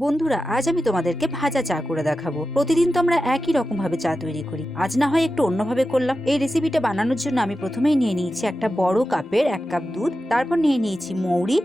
বন্ধুরা, আজ আমি তোমাদেরকে ভাজা চা করে দেখাবো। প্রতিদিন তো আমরা একই রকম ভাবে চা তৈরি করি। আজ না হয় একটু অন্যভাবে করলাম। এই রেসিপিটা বানানোর জন্য আমি প্রথমেই নিয়ে নিয়েছি একটা বড় কাপের এক কাপ দুধ, তারপর নিয়ে নিয়েছি মৌরি।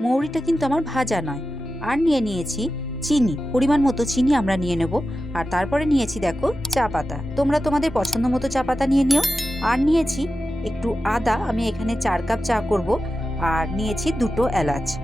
মৌরিটা কিন্তু আমার ভাজা নয়। আর নিয়ে নিয়েছি চিনি। পরিমাণ মতো চিনি আমরা নিয়ে নেব। আর তারপরে নিয়েছি দেখো চা পাতা। তোমরা তোমাদের পছন্দ মতো চা পাতা নিয়ে নিও। আর নিয়েছি একটু আদা। আমি এখানে চার কাপ চা করব। আর নিয়েছি দুটো এলাচ।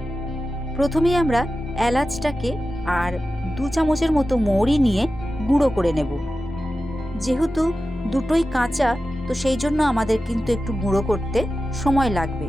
প্রথমেই আমরা এলাচটাকে আর দু চামচের মতো মৌরি নিয়ে গুঁড়ো করে নেব। যেহেতু দুটোই কাঁচা, তো সেই জন্য আমাদের কিন্তু একটু গুঁড়ো করতে সময় লাগবে।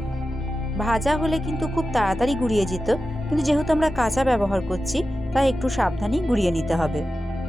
ভাজা হলে কিন্তু খুব তাড়াতাড়ি গুঁড়িয়ে যেত, কিন্তু যেহেতু আমরা কাঁচা ব্যবহার করছি, তাই একটু সাবধানেই গুঁড়িয়ে নিতে হবে।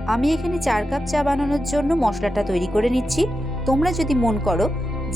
আমি এখানে চার কাপ চা বানানোর জন্য মশলাটা তৈরি করে নিচ্ছি। তোমরা যদি মন করো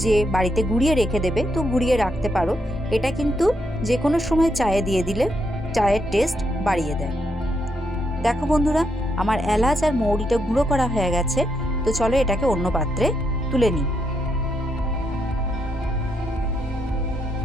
যে বাড়িতে গুঁড়িয়ে রেখে দেবে, তো গুঁড়িয়ে রাখতে পারো। এটা কিন্তু যে কোনো সময় চায়ে দিয়ে দিলে, চায়ের টেস্ট বাড়িয়ে দেয়। দেখো বন্ধুরা, আমার এলাচ আর মৌরিটা গুঁড়ো করা হয়ে গেছে, তো চলো এটাকে অন্য পাত্রে তুলে নিই।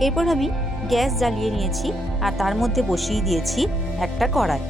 এরপর আমি গ্যাস জ্বালিয়ে নিয়েছি আর তার মধ্যে বসিয়ে দিয়েছি একটা কড়াই।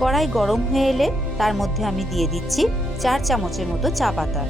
কড়াই গরম হয়ে এলে তার মধ্যে আমি দিয়ে দিচ্ছি চার চামচের মতো চা পাতা।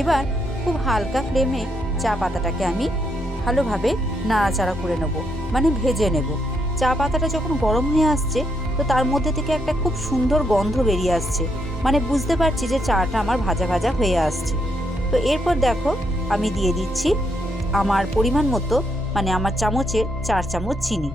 এবার খুব হালকা ফ্লেমে চা পাতাটাকে আমি ভালোভাবে নাড়াচাড়া করে নেব মানে ভেজে নেব। চা পাতাটা যখন গরম হয়ে আসছে, তো তার মধ্যে থেকে একটা খুব সুন্দর গন্ধ বেরিয়ে আসছে। মানে বুঝতে পারছি যে চাটা আমার ভাজা ভাজা হয়ে আসছে। তো এরপর দেখো, আমি দিয়ে দিচ্ছি আমার পরিমাণ মতো মানে আমার চামচের চার চামচ চিনি।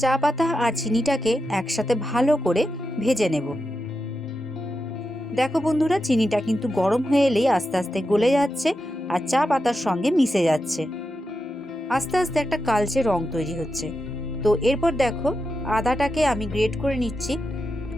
চা পাতা আর চিনিটাকে একসাথে ভালো করে ভেজে নেব। দেখো বন্ধুরা, চিনিটা কিন্তু গরম হয়ে এলেই আস্তে আস্তে গলে যাচ্ছে আর চা পাতার সঙ্গে মিশে যাচ্ছে। আস্তে আস্তে একটা কালচে রং তৈরি হচ্ছে। তো এরপর দেখো, আদাটাকে আমি গ্রেড করে নিচ্ছি।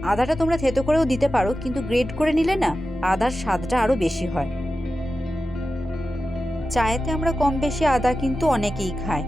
আদাটা তোমরা থেতো করেও দিতে পারো, কিন্তু গ্রেড করে নিলে না, আদার স্বাদটা আরও বেশি হয়। চায়েতে আমরা কম বেশি আদা কিন্তু অনেকেই খায়।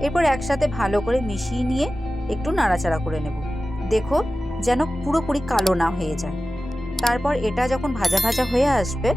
এরপর একসাথে ভালো করে মিশিয়ে নিয়ে একটু নাড়াচাড়া করে নেব। দেখো, যেন পুরোপুরি কালো না হয়ে যায়। তারপর এটা যখন ভাজা ভাজা হয়ে আসবে,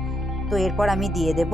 তো এরপর আমি দিয়ে দেব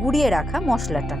গুঁড়িয়ে রাখা মশলাটা।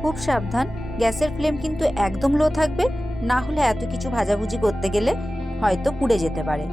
খুব সাবধান, গ্যাসের ফ্লেম কিন্তু একদম লো থাকবে, না হলে এত কিছু ভাজাভুজি করতে গেলে হয়তো পুড়ে যেতে পারে।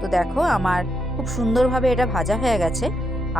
তো দেখো আমার খুব সুন্দরভাবে এটা ভাজা হয়ে গেছে,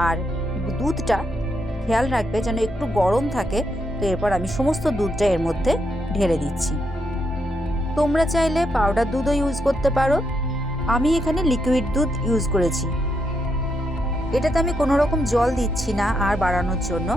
আর দুধটা খেয়াল রাখবে যেন একটু গরম থাকে, তো এরপর আমি সমস্ত দুধটা এর মধ্যে ঢেলে দিচ্ছি। তোমরা চাইলে পাউডার দুধও ইউজ করতে পারো। আমি এখানে লিকুইড দুধ ইউজ করেছি। এটাতে আমি কোনো রকম জল দিচ্ছি না আর বাড়ানোর জন্য।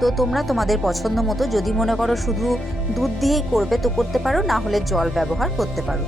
তো তোমরা তোমাদের পছন্দ মতো যদি মনে করো শুধু দুধ দিয়েই করবে তো করতে পারো, না হলে জল ব্যবহার করতে পারো।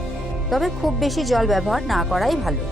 তবে খুব বেশি জল ব্যবহার না করাই ভালো।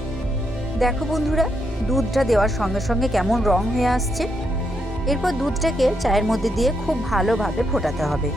দেখো বন্ধুরা, দুধটা দেওয়ার সঙ্গে সঙ্গে কেমন রং হয়ে আসছে। এরপর দুধটাকে চায়ের মধ্যে দিয়ে খুব ভালোভাবে ফোটাতে হবে।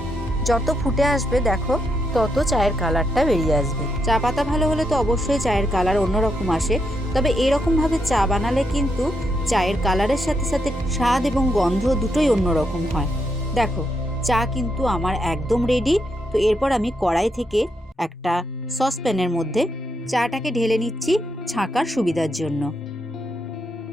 যত ফুটে আসবে, দেখো তত চায়ের কালারটা বেরিয়ে আসবে। চা পাতা ভালো হলে তো অবশ্যই চায়ের কালার অন্যরকম আসে। তবে এরকমভাবে চা বানালে কিন্তু চায়ের কালারের সাথে সাথে স্বাদ এবং গন্ধ দুটোই অন্যরকম হয়। দেখো, চা কিন্তু আমার একদম রেডি তো এরপর আমি কড়াই থেকে একটা সসপ্যানের মধ্যে চাটাকে ঢেলে নিচ্ছি ছাঁকার সুবিধার জন্য।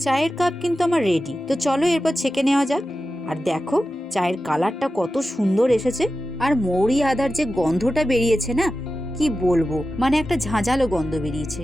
চায়ের কাপ কিন্তু আমার রেডি তো চলো এরপর ছেঁকে নেওয়া যাক। আর দেখো, চায়ের কালারটা কত সুন্দর এসেছে। আর মৌরি আদার যে গন্ধটা বেরিয়েছে না, কি বলব? মানে একটা ঝাঁঝালো গন্ধ বেরিয়েছে।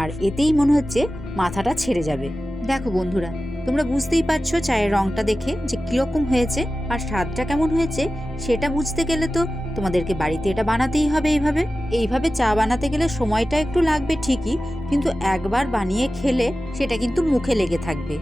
আর এতেই মনে হচ্ছে মাথাটা ছেড়ে যাবে। দেখো বন্ধুরা, তোমরা বুঝতেই পারছ চায়ের রংটা দেখে যে কীরকম হয়েছে আর স্বাদটা কেমন হয়েছে, সেটা বুঝতে গেলে তো তোমাদেরকে বাড়িতে এটা বানাতেই হবে এইভাবে। এইভাবে চা বানাতে গেলে সময়টা একটু লাগবে ঠিকই, কিন্তু একবার বানিয়ে খেলে সেটা কিন্তু মুখে লেগে থাকবে।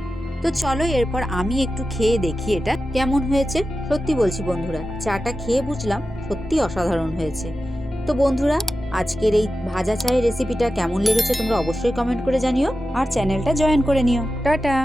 তো চলো এরপর আমি একটু খেয়ে দেখি এটা কেমন হয়েছে। সত্যি বলছি বন্ধুরা, চাটা খেয়ে বুঝলাম সত্যি অসাধারণ হয়েছে। তো বন্ধুরা, আজকের এই ভাজা চায়ের রেসিপিটা কেমন লেগেছে তোমরা অবশ্যই কমেন্ট করে জানিও আর চ্যানেলটা জয়েন করে নিও। টাটা!